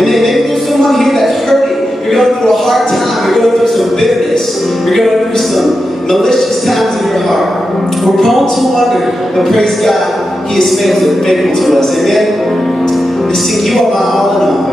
And maybe, maybe there's someone here that's hurting. You're going through a hard time. You're going through some bitterness. You're going through some malicious times in your heart. We're prone to wonder, but praise God, He is faithful, faithful to us. Amen. And see You are my all in all.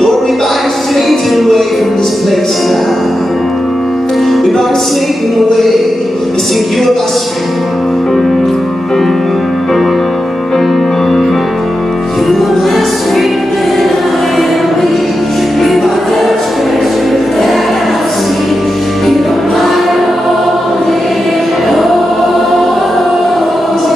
Lord, we bind Satan away from this place now. We bind Satan away and see You are my strength.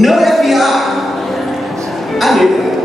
No FBI. I knew that.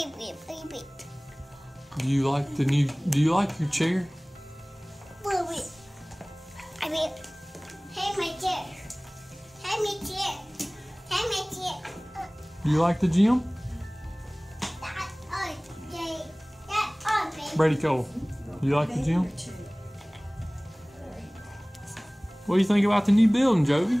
What do you think about the new building, Joby?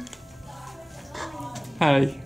Hey,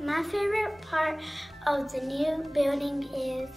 My favorite part of the new building is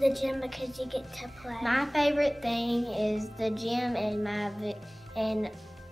the gym because you get to play. My favorite thing is the gym and my and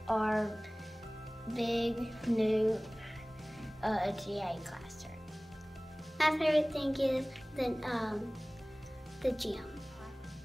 our big new uh, GA classroom. My favorite thing is the um the gym.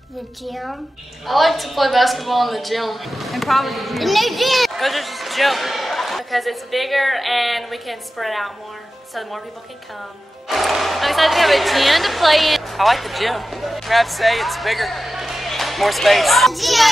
The gym. I like to play basketball in the gym. And probably the new gym. Because there's just gym. Because it's bigger and we can spread out more so more people can come. I'm excited to have a gym to play in. I like the gym. I have to say it's bigger, more space. Gym.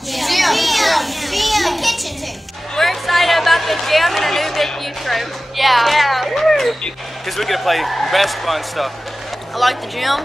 Gym. Gym. Gym. The kitchen too. We're excited about the gym and a new big youth room. Yeah. Yeah. Because we get to play basketball and stuff. I like the gym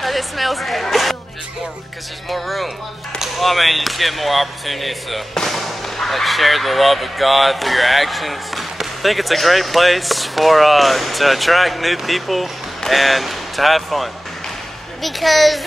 because it smells good. There's more because there's more room. Well, I mean, you just get more opportunities to like share the love of God through your actions. I think it's a great place for uh, to attract new people and to have fun. Because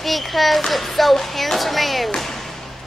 because it's so handsome and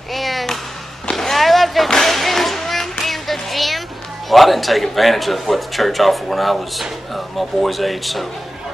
and, and I love the children's room and the gym. Well, I didn't take advantage of what the church offered when I was uh, my boy's age. So,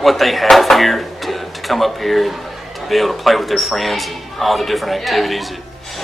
what they have here to, to come up here and to be able to play with their friends and all the different activities, it,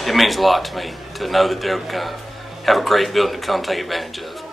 it means a lot to me to know that they're going to have a great building to come take advantage of.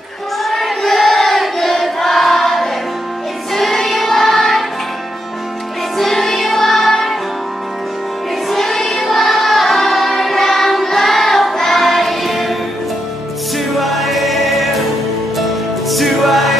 It's who I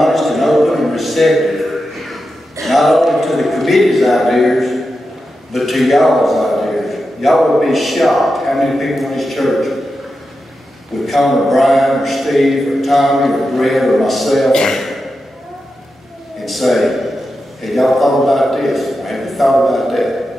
honest and open and receptive, not only to the committee's ideas, but to y'all's ideas. Y'all would be shocked how many people in this church would come to Brian or Steve or Tommy or Brett or myself and say, have y'all thought about this? Or have you thought about that?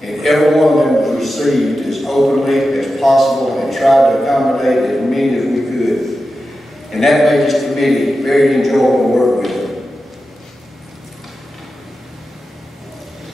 And every one of them was received as openly as possible and tried to accommodate as many as. And that made this committee very enjoyable to work with.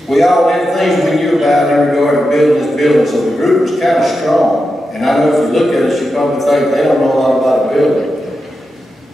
We all had things we knew about in regard to building this building, so the group was kind of strong. And I know if you look at us, you probably think they don't know a lot about a building.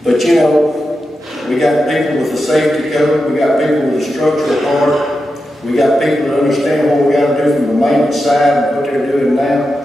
But you know, we got people with the safety code, we got people with the structural part, we got people that understand what we got to do from the maintenance side and what they're doing now.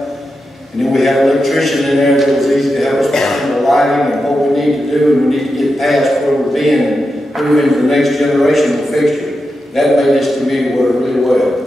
And then we had an electrician in there that was easy to help us with the lighting and what we need to do, and we need to get past where we're been and move into the next generation of fixture. That made this committee work really well.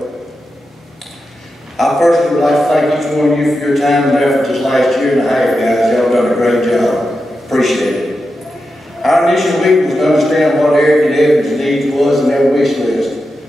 I personally would like to thank each one of you for your time and effort this last year and a half, guys. Y'all done a great job. Appreciate it. Our initial meeting was to understand what Eric and Evan's needs was and their wish list.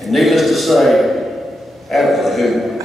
And needless to say, that was a hoot.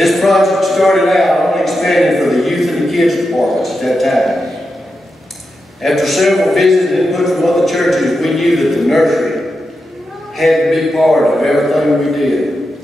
This project started out only expanding for the youth and the kids departments at that time. After several visits and input from other churches, we knew that the nursery had to be part of everything we did.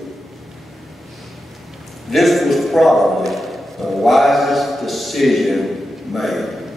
This was probably the wisest decision made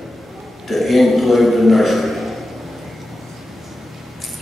to include the nursery.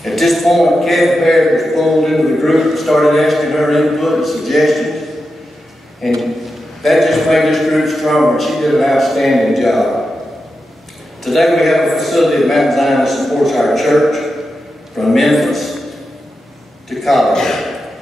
At this point, Kathy Barrett was pulled into the group and started asking her input and suggestions. And that just made this group stronger. She did an outstanding job. Today we have a facility at Mount Zion that supports our church from Memphis to college.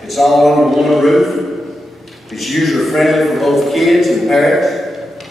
It's all under one roof. It's user-friendly for both kids and parents.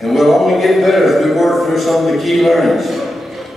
And we'll only get better as we work through some of the key learnings.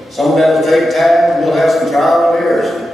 Some of that will take time, we'll have some trial and errors.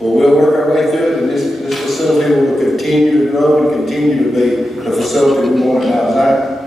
But we'll work our way through it, and this, this facility will continue to grow and continue to be the facility we want in Mount Zion.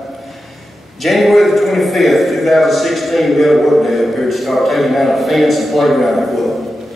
January the 25th, 2016, we had a work day up here to start taking down a fence and playground equipment.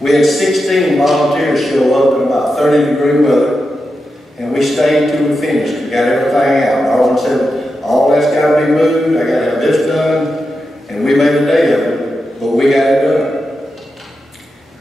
We had 16 volunteers show up in about 30 degree weather, and we stayed till we finished We got everything out. Darwin said, all that's got to be moved, I got to have this done, and we made a day of it, but we got it done.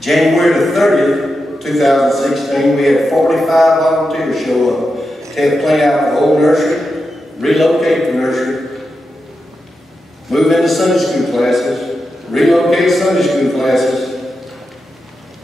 January the 30th, 2016, we had 45 volunteers show up to clean out the old nursery, relocate the nursery, move into Sunday school classes, relocate Sunday school classes,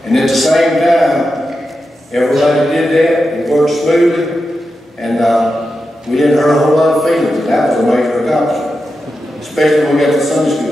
and at the same time, everybody did that, it worked smoothly, and uh, we didn't hurt a whole lot of feelings, that was a major accomplishment, especially when we got to Sunday school.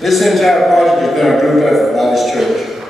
This entire project has been a group effort by this church.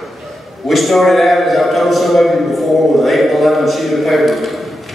We started out, as I've told some of you before, with an 8 11 sheet of paper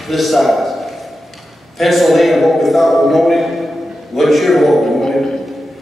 this size penciled in what we thought we wanted, wasn't sure what we wanted.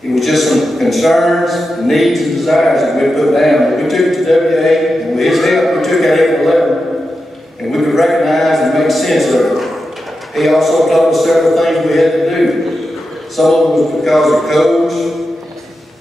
It was just some concerns, needs, and desires that we put down. We took it to WA, and with his help, we took that 811, and we could recognize and make sense of it. He also told us several things we had to do. Some of them was because of codes,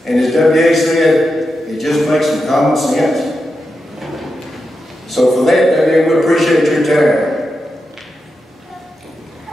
and as WA said, it just makes some common sense. So for that, WA, we appreciate your time.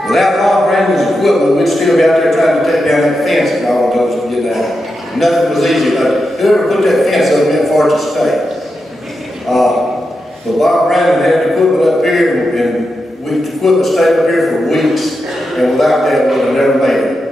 Without Bob Brandon's equipment, we'd still be out there trying to take down that fence and all of those would get down. Nothing was easy, but whoever put that fence up meant for it to stay. Uh, but Bob Brandon had equipment up here and, we, equipment stayed up here for weeks and without that we would have never made it.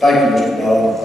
Thank you, Mr. Bob.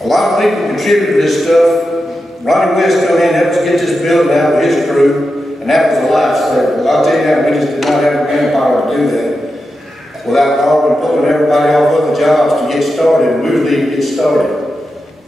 A lot of people contributed to this stuff. Ronnie West come in helped us get this building out with his crew. And that was a lifesaver. I'll tell you that, we just did not have the manpower to do that. Without Darwin pulling everybody off other jobs to get started, we would even get started.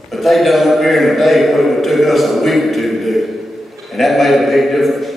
But they done here in a day what it took us a week or two to do. And that made a big difference.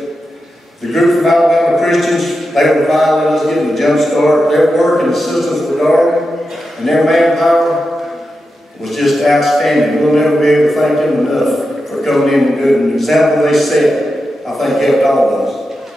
The group from Alabama Christians, they were violating us getting the jump start. Their work and assistance for Darwin and their manpower was just outstanding. We'll never be able to thank them enough. for coming in and doing. The example they set, I think, helped all of us.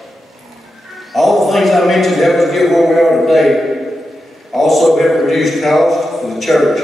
All the things I mentioned helped us get where we are today, also helped reduce costs for the church.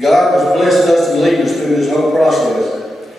God has blessed us and leading us through this whole process.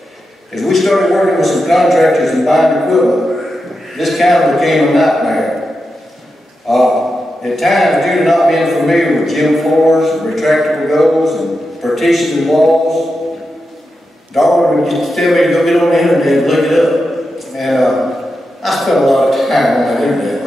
As we started working with some contractors and buying equipment, this kind of became a nightmare. Uh, at times, due to not being familiar with gym floors, retractable goals, and partitioned walls, Darwin would tell me to go get on the internet and look it up. And uh, I spent a lot of time on the internet.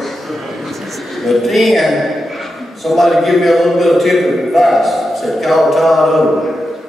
But then, somebody gave me a little bit of tip of advice. Said, call Todd over.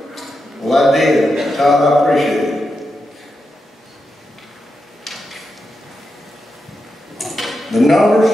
Well, I did. Todd, I appreciate it. The numbers,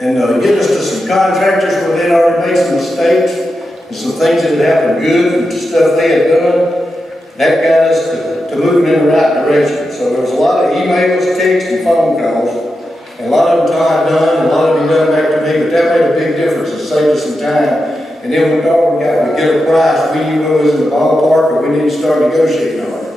and uh, get us to some contractors where they'd already made some mistakes, and some things that had happened good, and stuff they had done, that got us to, to moving in the right direction. So there was a lot of emails, texts, and phone calls, and a lot of them Todd done, a lot of them done back to me, but that made a big difference. It saved us some time. And then when Darwin got to get a price, we knew it was in the ballpark, or we needed to start negotiating on it.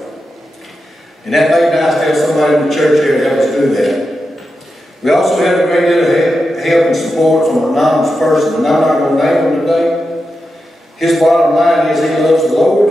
And that made nice to have somebody in the church here to help us do that. We also had a great deal of help and support from an anonymous person, and I'm not going to name him today. His bottom line is he loves the Lord.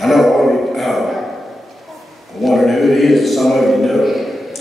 I know you, uh, I'm wondering who it is, some of you know.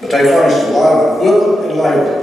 But they furnished a lot of equipment and labor.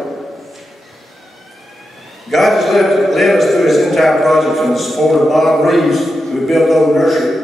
God has led, led us through his entire project from the support of Bob Reeves, who built Old Nursery.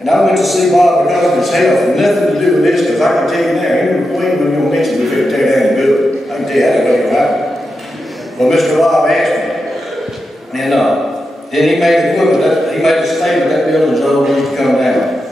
And I went to see Bob because of his health, nothing to do with this, because I can tell you now, Henry McQueen, when you mention the 50 tear down and I can tell you that ain't right. Well, Mr. Bob asked me, and uh, then he made the equipment, that, he made a statement that building's old, needs to come down.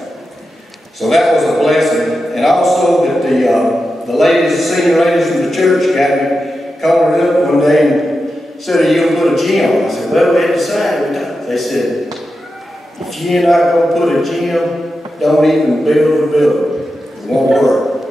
So that was a blessing. And also that the, uh, the ladies, the senior ladies from the church got me, called her up one day and said, are you going to put a gym? I said, well, we had decided. They said, if you're not going to put a gym, don't even build a building. It won't work.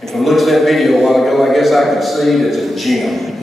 And from looking at that video a while ago, I guess I can see it's a gym.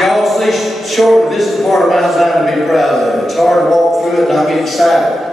y'all see shortly, this is the part of my design to be proud of. It's hard to walk through it and not get excited.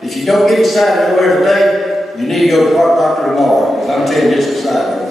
If you don't get excited over today, you need to go to Park Doctor tomorrow, because I'm telling you, it's exciting.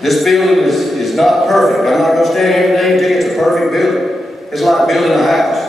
This building is, is not perfect. I'm not going to stand here today and tell you it's a perfect building. It's like building a house.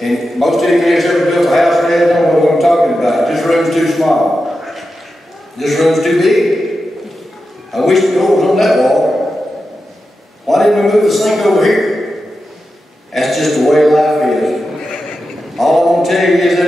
And most of you guys ever built a house today don't know what I'm talking about. This room's too small. This room's too big. I wish the door was on that wall. Why didn't we move the sink over here? That's just the way life is. All I want to tell you is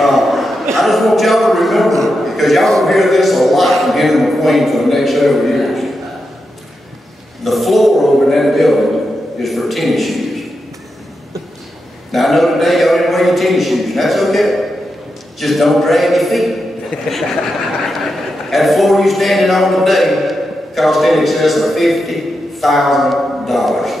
cost in excess of $50,000.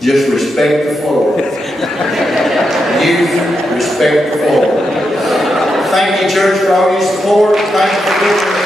Just respect the floor. Youth, respect the floor. Thank you, church, for all your support. Thank you for here.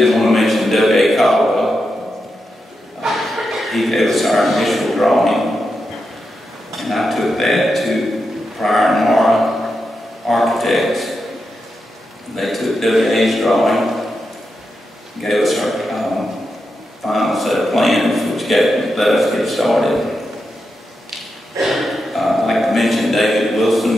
didn't want to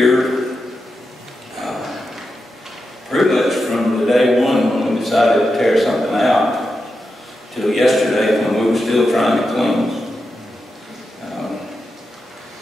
here uh, pretty much from the day one when we decided to tear something out till yesterday when we were still trying to clean. Um,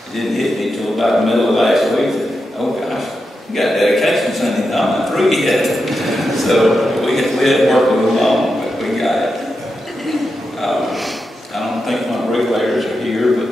it didn't hit me till about the middle of last week. That, oh gosh, we got dedication Sunday. I'm not through yet. so we had, we had work a little long, but we got it. Um, I don't think my bricklayers are here, but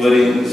weddings,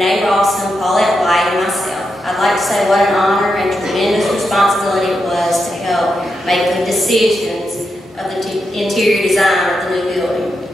Renee Rawson, Paulette White, and myself, I'd like to say what an honor and tremendous responsibility it was to help make the decisions of the interior design of the new building.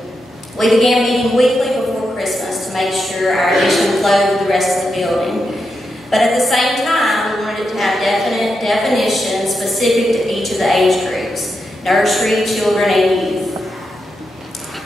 We began meeting weekly before Christmas to make sure our addition flowed with the rest of the building. But at the same time, we wanted to have definite definitions specific to each of the age groups, nursery, children, and youth.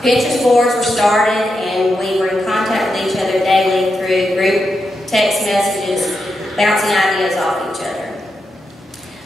Pinterest boards were started and we were in contact with each other daily through group text messages, bouncing ideas off each other.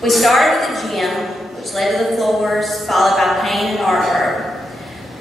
We started with the gym, which led to the floors, followed by paint and artwork.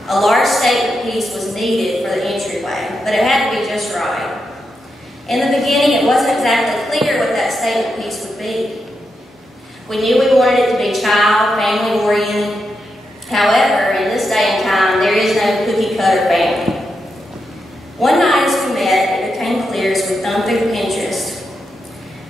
A large statement piece was needed for the entryway, but it had to be just right. In the beginning, it wasn't exactly clear what that statement piece would be. We knew we wanted it to be child, family oriented. However, in this day and time, there is no cookie cutter family. One night as we met, it became clear as we thumbed through Pinterest,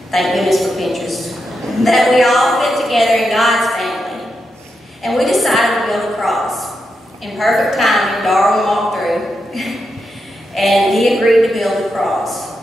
thank goodness for Pinterest, that we all fit together in God's family. And we decided to build a cross. In perfect timing, Darwin walked through, and he agreed to build the cross.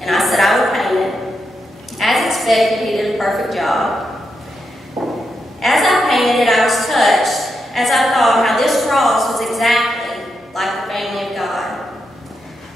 And I said I would paint it. As expected, he did a perfect job. As I painted it, I was touched as I thought how this cross was exactly like the family.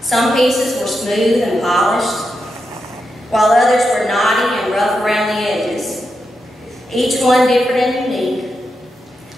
Some pieces were smooth and polished, while others were knotty and rough around the edges. Each one different and unique,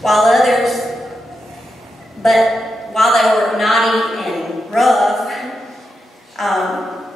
while others, but while they were knotty and rough, um,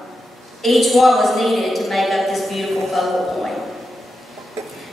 each one was needed to make up this beautiful focal point.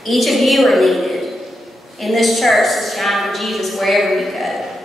Each of you are needed in this church to shine for Jesus wherever you go.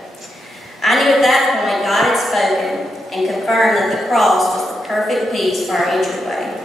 I knew at that point God had spoken and confirmed that the cross was the perfect piece for our entryway.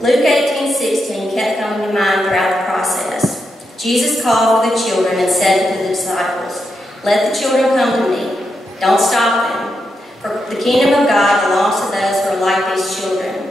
Luke 18, 16 kept coming to mind throughout the process. Jesus called for the children and said to the disciples, Let the children come to me. Don't stop them. For the kingdom of God belongs to those who are like these children.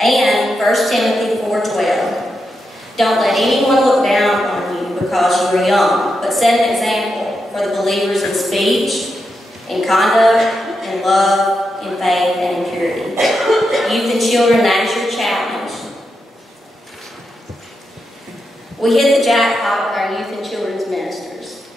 And 1 Timothy 4.12 Don't let anyone look down on you because you are young, but set an example for for the believers in speech, in conduct, in love, in faith, and in purity. Youth and children, that is your challenge. We hit the jackpot with our youth and children's ministers.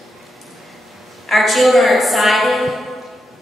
Our children are excited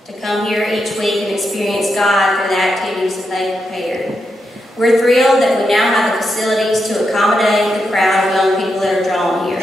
to come here each week and experience God through the activities that they've prepared. We're thrilled that we now have the facilities to accommodate the crowd of young people that are drawn here.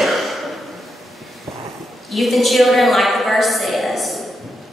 Youth and children, like the verse says,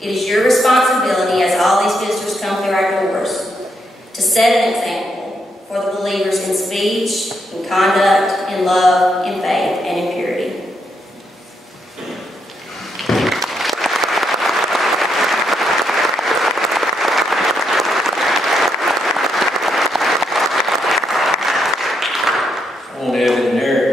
it is your responsibility as all these visitors come through our doors to set an example for the believers in speech, in conduct, in love, in faith, and in purity.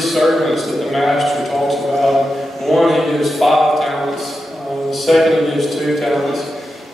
Three servants that the master talks about. One he gives five talents, uh, the second he gives two talents,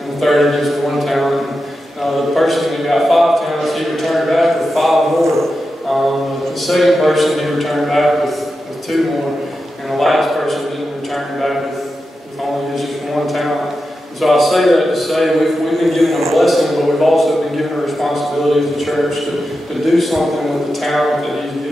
and the third he gives one talent. Uh, the person that got five talents, he returned back with five more. Um, the second person he returned back with, with two more, and the last person didn't return back with, with only just one talent. So I say that to say we've, we've been given a blessing, but we've also been given a responsibility as a church to, to do something with the talent that He's given.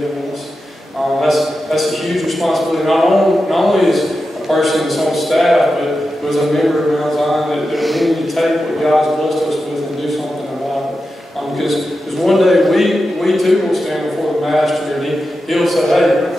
Um, that's that's a huge responsibility. Not only not only as a person that's on staff, but as a member of Mount Zion that, that we need to take what God's blessed us with and do something about it. Um, because because one day we we too will stand before the Master and he he'll say,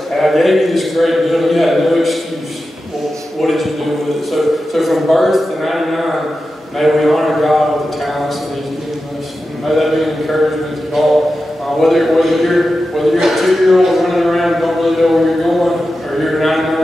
Hey, I gave you this great building. You had no excuse. Well, what did you do with it? So, so from birth to 99, may we honor God with the talents that He's given us. And may that be an encouragement to all. Uh, whether, whether you're whether you're a two-year-old running around and don't really know where you're going, or you're a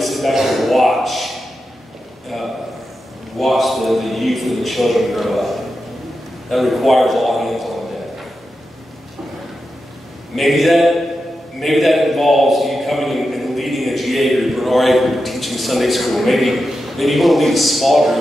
can sit back and watch, uh, watch the, the youth and the children grow up. That requires all hands on deck. Maybe that, maybe that involves you coming and leading a GA group or an RA group, teaching Sunday school. Maybe, maybe you want to lead a small group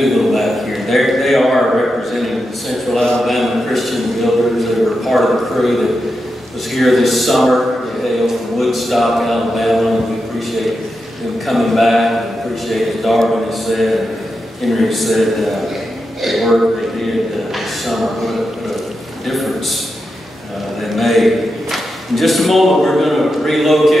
Newville back here. They're, they are representing Central Alabama Christian builders that were part of the crew that was here this summer. They hail Woodstock, Alabama, and we appreciate them coming back. We appreciate, as Darwin has said, Henry said, uh, the work they did uh, this summer, what a, what a difference uh, they made. In just a moment, we're going to relocate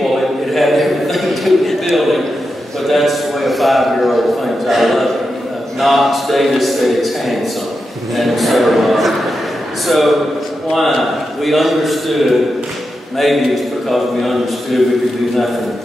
people, it, it had everything to do with building, but that's the way a five-year-old thinks. I love it. Uh, Knox Davis said it's handsome. And so, uh, so why? We understood, maybe it's because we understood we could do nothing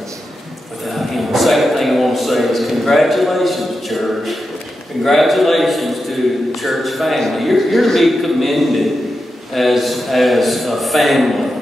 without him. The second thing I want to say is congratulations, church. Congratulations to the church family. You're, you're commended as, as a family.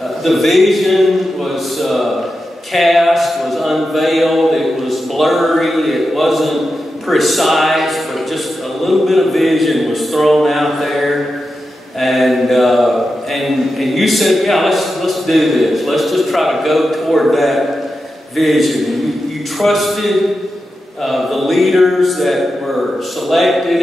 Uh, the vision was uh, cast, was unveiled, it was blurry, it wasn't precise, but just a little bit of vision was thrown out there. And, uh, and, and you said, yeah, let's, let's do this. Let's just try to go toward that vision. You, you trusted uh, the leaders that were selected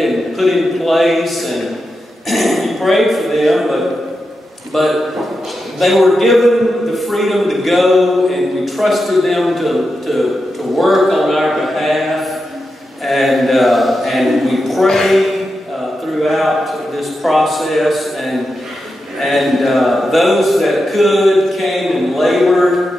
and put in place, and you prayed for them, but, but they were given the freedom to go, and we trusted them to, to, to work on our behalf, and, uh, and we prayed uh, throughout this process, and, and uh, those that could came and labored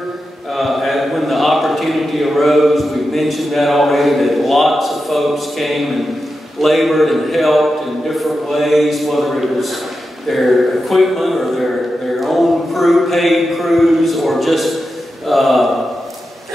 uh, and when the opportunity arose, we mentioned that already, that lots of folks came and labored and helped in different ways, whether it was their equipment or their, their own crew, paid crews, or just uh,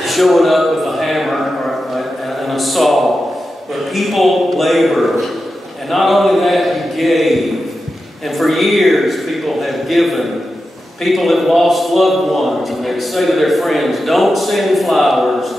showing up with a hammer or a, and a saw. But people labor. And not only that, you gave. And for years, people have given People have lost loved ones and they say to their friends, don't send flowers,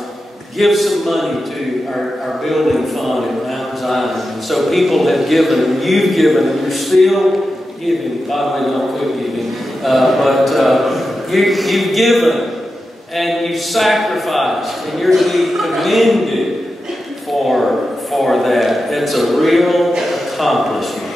give some money to our, our building fund at Mount Zion. And so people have given and you've given and you're still giving. By the way, don't quit giving. Uh, but uh, you, you've given and you've sacrificed and you're to be commended for, for that. It's a real accomplishment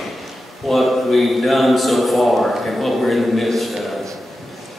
what we've done so far and what we're in the midst of.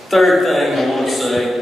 Third thing I want to say,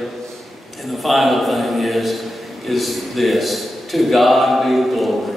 and the final thing is, is this: to God be the glory.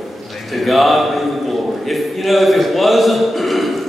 To God be the glory. If you know, if it wasn't,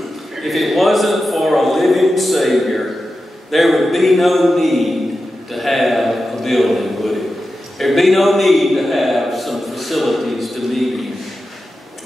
if it wasn't for a living Savior, there would be no need to have a building, would it? There'd be no need to have some facilities to meet Him.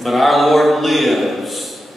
But our Lord lives,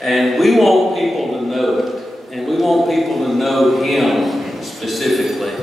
and we want people to know it, and we want people to know Him specifically.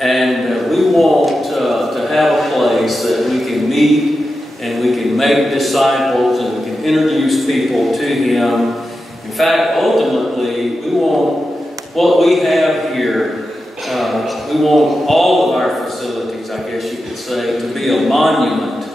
And uh, we want uh, to have a place that we can meet and we can make disciples and we can introduce people to Him. In fact, ultimately, we want what we have here, uh, we want all of our facilities, I guess you could say, to be a monument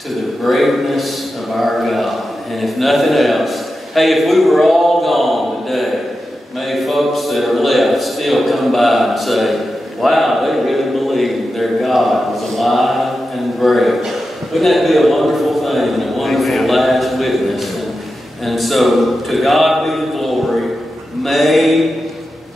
to the greatness of our God. And if nothing else, hey, if we were all gone today, may folks that are left still come by and say, wow, they really believe their God was alive and great. Wouldn't that be a wonderful thing and a wonderful last witness? And, and so to God be the glory. May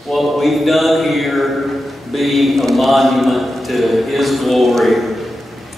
what we've done here be a monument to His glory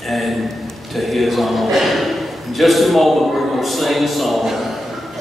and to His honor. In just a moment, we're going to sing a song,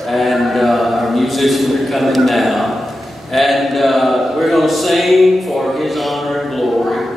and uh, our musicians are now. And uh, we're going to sing for His honor and glory.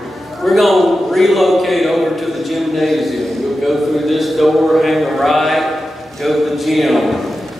We're going to relocate over to the gymnasium. We'll go through this door, hang a right, go to the gym.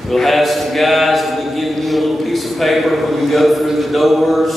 We'll have some guys that will give you a little piece of paper when you go through the doors.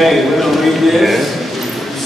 Okay, we're going to read this.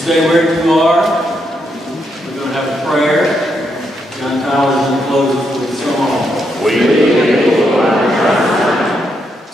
Stay where you are. We're going to have a prayer. John Tyler's going to close us with a song. We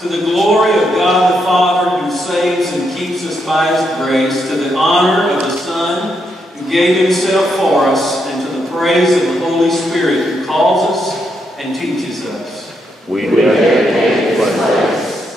To the glory of God the Father who saves and keeps us by his grace, to the honor of the Son who gave himself for us, and to the praise of the Holy Spirit who calls us and teaches us. We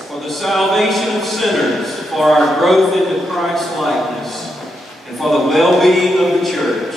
For the salvation of sinners, for our growth into Christ's likeness, and for the well-being of the church.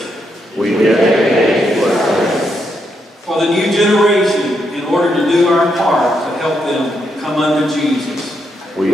We For Christ. For the new generation, in order to do our part to help them come unto Jesus. We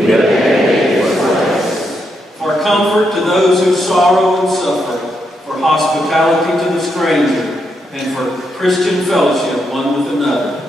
For comfort to those who sorrow and suffer, for hospitality to the stranger, and for Christian fellowship one with another.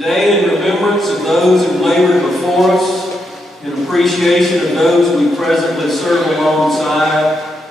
Today, in remembrance of those who labored before us, in appreciation of those we presently serve alongside,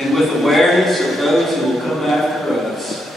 and with awareness of those who will come after us.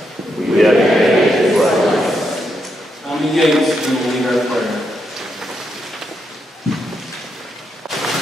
Tommy Yates will lead our prayer.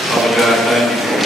Father God, thank you for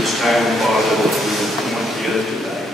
this time, Father, that we have come together today.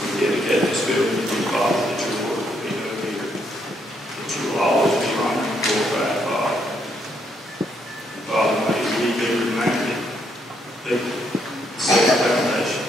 We dedicate this building to you, Father, that your word will be done here. That you will always be honored and glorified, Father. And Father, may we be reminded that you set the foundation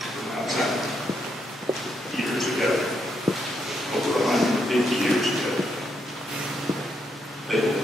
from Mount Sinai years ago, over